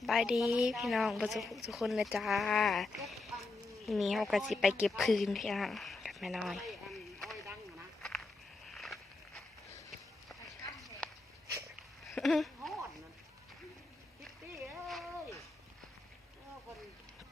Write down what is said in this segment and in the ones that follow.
สบายดีพี่น้องประสุขทุกคนเลยจ้าวันนี้เราก็สิไปเก็บคืนพี่น้องกับแม่น้อย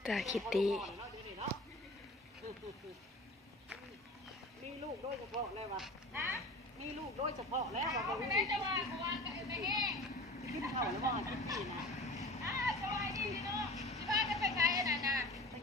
จ้าคิตตี้มีลูกโดยเฉพาะแล้ววะมีลูกโดยเฉพาะแล้ววะไม่ได้จะว่ากินข้าวแล้วว่าคิดดีนะ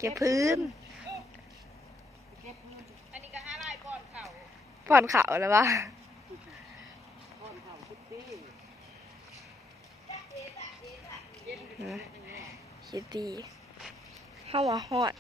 เก็บพื้นเก็บมือผ่อนเขาแล้ววะก่อนข้าวคิดดีคิตตี้เข้าว่าฮอด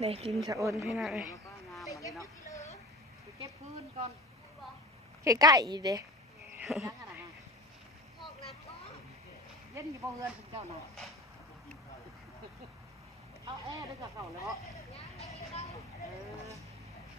ได้กินสะอนพี่น้องเลยแล้วก็งามมาเลยเนาะไปเก็บพื้นก่อนใกล้ๆอีเด้ยังอะนะฮะ เย็นอยู่บ่เฮือนคุณเจ้าน่ะเอาแอร์ได้จากเขาแล้วเออ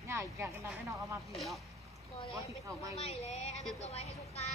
ง่ายจากนั้นให้น้องเอามาพี่เนาะพอแล้วเป็นตัวใหม่แล้วอันนั้นก็ไว้ให้ลูกค้า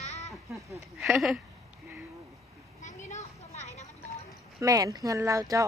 นั่งอยู่เนาะตัวไหนนะมันร้อนแม่นเงินเราเจ้า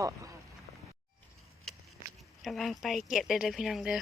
กำลังไปเก็บเด้อเด้อพี่น้องเด้อ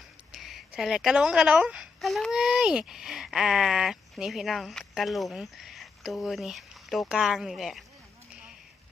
ใส่เลยกระลงกระลงกระลงเอ้ยอ่า นี่พี่น้องกระหลงตัวนี่ตัวกลางนี่แหละ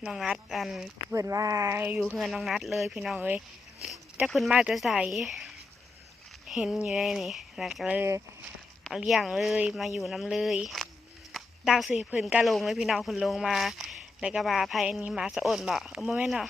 น้องนัดอันเพื่อนว่าอยู่เพื่อนน้องนัดเลยพี่น้องเอ้ยจักเพื่นมาจะใส่เห็นอยู่ในนี่แล้วก็เลยเอาเลี้ยงเลยมาอยู่น้ำเลยดักสิเพื่อนกระลงเลยพี่น้องเพื่อนลงมาแล้วก็มาภัยอันนี้มาสะอ่นบอกเออโมเมนต์เนาะ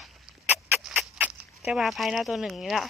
จะมาภัยหน้าตัวหนึ่งนี่ละ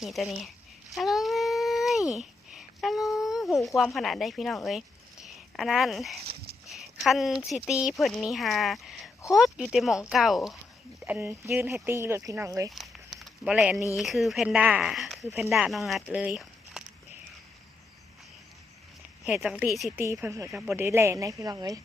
นี่ตัวนี้กะลงเอ้ยกะลงหูความขนาดได้พี่น้องเอ้ยอันนั้นคันซิตี้เพิ่นนี่ฮา โคตรอยู่แต่หมองเก่า อันยืนให้ตีรถพี่น้องเลยบอแหลนนี้คือแพนด้า คือแพนด้าน้องงัดเลยเหตุจังติซิตี้เพิ่นเหมือนกับบอดี้แลนในพี่น้องเลย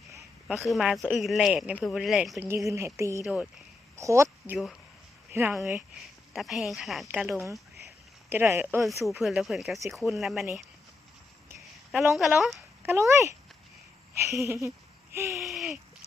ก็คือมาอื่นแหลกในพื้นบริแลกเป็นยืนให้ตีโดดโคตรอยู่พี่น้องเลยตาแพงขนาดกระลงจะได้เอิญสู่เพื่อนแล้วเพื่อนกับสิคุณแล้วมันนี่กระลงกระลงกระลงเอ้ย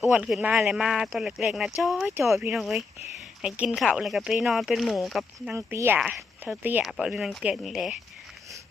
อ้วนขึ้นมาเลยมาตอนเล็กๆนะจ้อยจอยพี่น้องเลยให้กินข้าวเลยก็ไปนอนเป็นหมูกับนางเตี้ยเธอเตี้ยบอกเลยนางเตี้ยนี่แหละ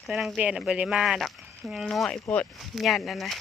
เธอนางเตี้ยน่ะไปเลยมาดอกยังน้อยโพดยันนั่นนะ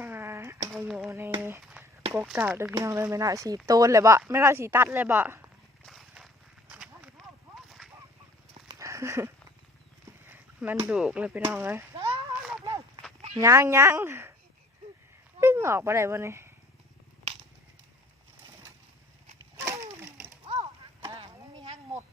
มาเอาอยู่ในกกเก่าเด้อพี่น้องเลยไม่น่าสีโตนเลยบ่ไม่น่าสีตัดเลยบ่มันดุเลยพี่น้องเลยยังยัง ออกมาได้บ่เนี่ยอ่ามันมีห้างหมด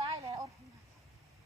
ตายเลยอด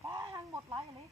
ป้าห้างหมดไรเลย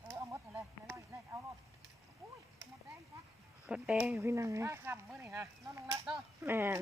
เออเอาหมดเลยน้อยเลยเอาหมดอุ้ยหมดแดงจ้ะกดแดงพี่น้องเลยห้าคำมื้อนี่ฮะน้องน้องนัดเนาะแม่น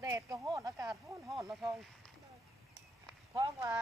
แดดก็ร้อนอากาศร้อนร้อนนะทองเพราะว่า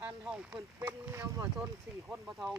อันห้องคนเป็นเงาบ่ทนสี่คนบ่ทอง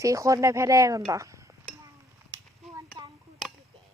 สีคนได้แพ้แดงมันบ่ยังครูวันจันทร์ครูจะไปแจก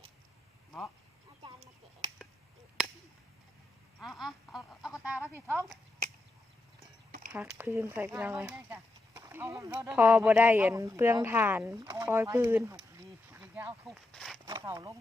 เนาะอาจารย์มาแจกเอาเอาเอาเอากระตามาพี่ทองหักพื้นใส่พี่น้องเลยเอาเราเดินพอบ่ได้อันเปลืองถ่านปล่อยพื้นดีอย่าเอาทุกหัวเข่าลง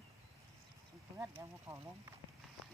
มันเปื้อนเดี๋ยวหัวเข่าลง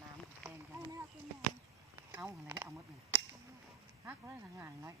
น้ำแทงกัเอานเนื้อขึ้นมาเอาอะไรเอาหมดเลยฮักเลยง่ายน้อย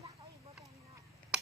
แล้วเขาอีกบ่เต็ม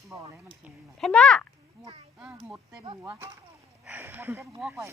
เนาะบ่เลยมันสูงเลยแพนด้าหมดเออหมดเต็มหัว หมดเต็มหัวก่อย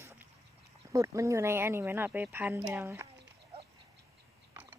บุดมันอยู่ในอันนี้ไหมหน่อยไปพันพี่น้องเลย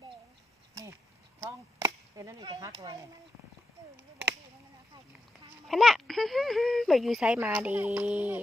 แดงท้องเป็นนั่นนี่ก็ฮักเลยมันตื่นอยู่แบบนี้แล้วมันเอาไข่ข้างแพนด้าบ่อยู่ไซมาดี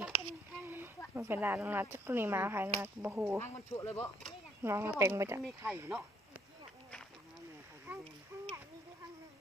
มันเป็นข้างมันขวดมันเป็นดาน้องนัดจักตัวนี้มาภายนัดบ่ฮู้ฮักมันฉุเลยบ่น้องเต็งไปจ้ะมีไข่เนาะ ข้างข้างไหนมีที่ข้างหนึ่ง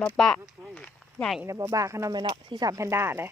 บ่ปะใหญ่นะบ่บาขนมไหมเนาะที่สามแพนด้าเลย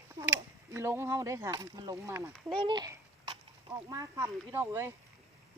อีลงเฮาได้ค่ะมันลงมาน่ะนี่นี่ออกมาค่ำพี่น้องเลย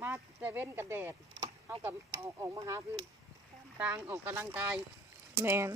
มาแต่เว้นกับแดดเฮากับออกออกมาหาพื้นกลางออกกำลังกายแมน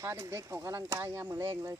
พาเด็กๆออกกำลังกายยามมื้อแรงเลย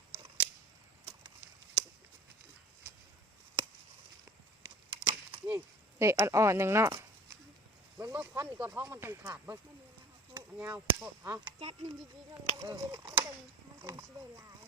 นี่เด็กอ่อนๆหนึ่งเนาะเบิ่งเบิ่งควันนี่ก่อนท้องมันทันขาดเบิ่ง มันยาวโคตรเอาจัดมันดีๆลงมันจะมันจะมันจะชิได้หลาย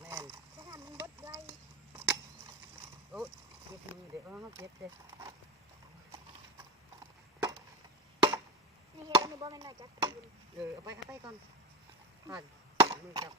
แม่นถ้าทำมันบดไว้เจ็บมือเด็กเอาเจ็บเด็กในเฮลนี่บ่แม่นน่าจัดคืนเออเอาไปเอาไปก่อนผ่านมือจับ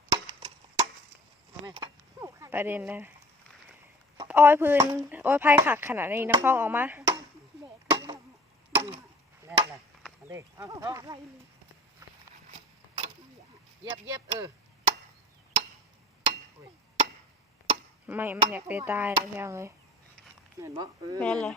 เอาไหมโอ้ค่ะประเด็นนะอ้อยพื้นอ้อยไผ่ขักขนาดนี้น้ำคลองออกมาเด็กคือหนมแน่เลยเอาดิเอา โอ้ ท้อง ขาไว้นี่ เย็บเย็บเออไม่มันอยากไปตายแล้วพี่น้องเลยเห็นบ่เออแม่นเลย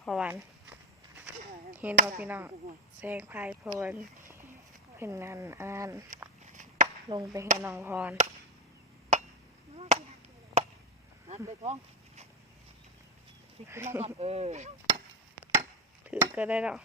พอวันเห็นว่าพี่น้องแซงพายโพนเพิ่นนันอ่าน ลงไปให้น้องพรว่าสิหักเลยนัดไปท้องสิขึ้นมาก่อนเออ ถือก็ได้แล้ว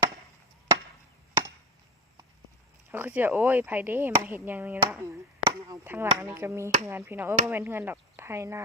เขาก็จะโอ้ยไผเด้มาเห็นอย่างนี้แล้วอืมมเอทางหลังนี่ก็มีเฮือนพี่น้องเออบ่แม่นเฮือนดอกไทยนา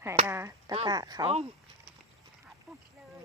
ไถนาตะกะเขาท้องขาดปุ๊บเลย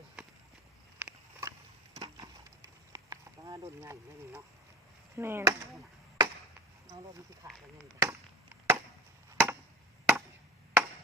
ปลาโดนใหญ่เลยนี่เนาะแม่นเอาโดนมันสิขาดไปยังไง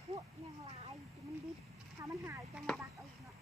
พวกยังหลายจะมันดิบถ้ามันหายจะมาบักเอาอีกเนาะ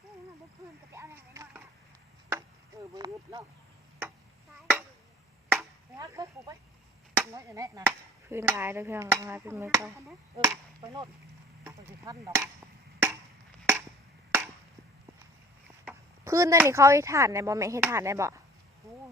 เฮ้ยมันบ่พื้นก็ไปเอาอย่างน้อยๆเนาะ เออเบอร์อึดแล้วซ้ายไปฮักไปปลูกไปน้อยแน่นะพื้นลายแล้วพี่น้องเอามาเป็นมือก็กันเด้อเออไปโน่นไปสิพันดอกพื้นตอนนี้เขาให้ฐานได้บ่แม่ให้ฐานได้บ่โอ้ย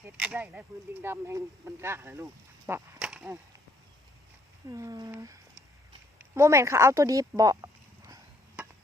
เฮ็ดบ่ได้แล้วพื้นดิงดำแห่งมันกล้าเลยลูกอืมโมเมนต์เขาเอาตัวดีบ่อ๋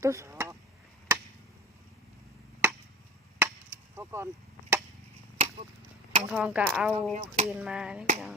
อเขาก่อนทองทองก็เอาคืนมานะพี่น้อง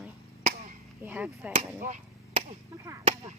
ที่ฮักใส่แบบนี้มันขาดแล้วเนาะ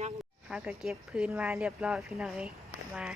ยังฮักก็เก็บพื้นมาเรียบร้อยพี่น้องเลยมา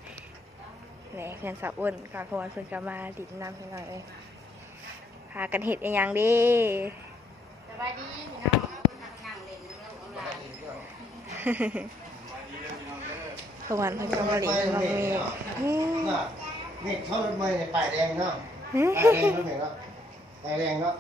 แหละเพื่อนสาวอ้วนก่อนเพราะว่าเพิ่นก็มาดิดน้ำพี่น้องเอ้ยพากันเห็ดอีหยังเดีสบายดีพี่น้องนั่งเล่นน้ำลายพวันเพิ่นก็มาดิดน้องเมฆอืมน่ะ นี่ชอบรถเมล์เนี่ยป้ายแดงเนาะหืมป้ายแดงรถเมล์เนาะป้ายแดงเนาะ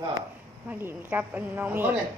ก็มาดิดกับอันน้องเมเขาฆเนี่ย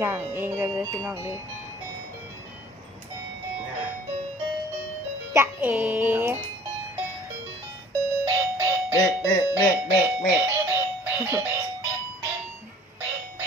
อย่างเองเลยเลยพี่น้องเลยจะเอเมฆเมฆเมฆเมฆเมฆ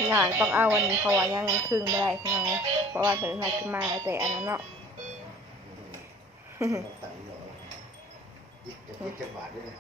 อย่างต้องเอาวันนี้เพราะว่ายังครึ่งไม่ได้พี่น้องเลยเพราะว่าเพิ่นพาขึ้นมาแต่อันนั้นเนาะ ตังค์เนาะยี่สิบยี่สิบบาทด้วยนะ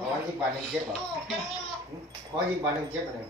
ขอยี่สิบบาทหนึ่งเจ็บเหรอขอยี่สิบบาทหนึ่งเจ็บอะไร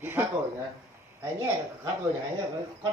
นี่ค่าตัวอย่างนะไอ้เนี่ยค่าตัวอย่างไงเนี่ยมันก็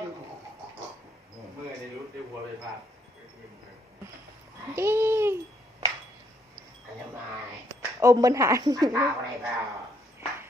เมื่อในรุดได้หัวเลยพาดดีไอ้ยังไงอมบนหานข้าวอะไรเปล่า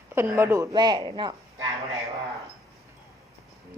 เพิ่นบ่ดูดแว่เลยเนาะจ่ายอะไรวะ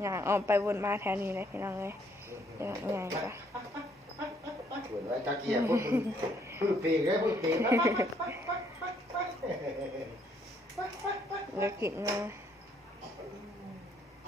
อย่างออกไปวนมาแถวนี้เลยพี่น้องเลยเดี๋ยวอย่างก็ ส่วนไอ้ตะเกียบพูดพูดปีกเลยพูดปีกแล้วกินมา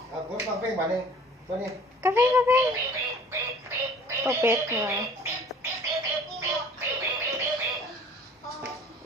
เอาคนฟังเพลงบาทหนึ่งตัวนี้กาแฟกาแฟตัวเป็ดมา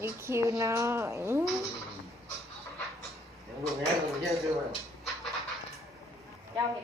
อีกคิวหน่อยเดี๋ยวดูนะดูเยอะดูมัน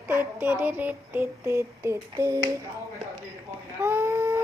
ตืดตืดตืดตืดตืดตืดตืด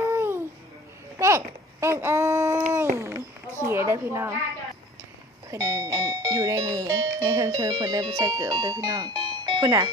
เป็ด เป็ดเอ้ยขี่เลยเด้พี่น้อง เพิ่นอันอยู่ในนี้ในเชิงเชิงเพิ่นเลยไปใส่เกือบเด้พี่น้องพุ่นน่ะ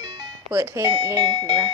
เปิดเพลงเองพุ่นนะ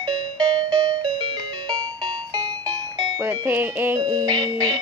เปิดเพลงเองอีก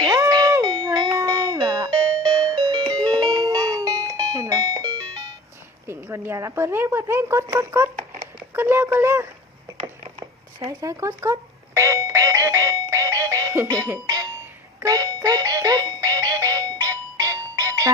เฮ้มาได้บะเห็นไหมติ่งคนเดียวแล้วเปิดเพลงเปิดเพลงกดกดกดกดเร็วกดเร็ว ใช่ใช่กดกดกดกดกดไป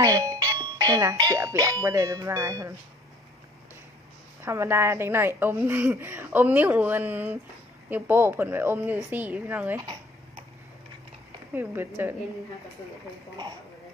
นี่นะเสียเปียกบ่ได้น้ำลายคนธรรมดาเด็กหน่อย อม อมนิ้วมันนิ้วโป้ผลไว้อมนิ้วซี่พี่น้องเอ้ยคือเบิดเจอเห็นฮะกระสือเพิ่นฟ้องเอาเลย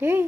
เฮ้ย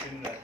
ขึ้นเลย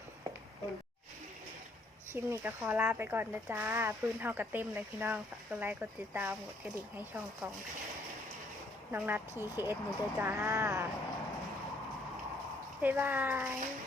ลิปนี้ก็ขอลาไปก่อนนะจ้า พื้นเท่ากับเต็มเลยพี่น้องฝากกดไลค์กดติดตามกดกระดิ่งให้ช่องของน้องนัดทีเคเอสนี่ด้วยจ้า บ๊ายบาย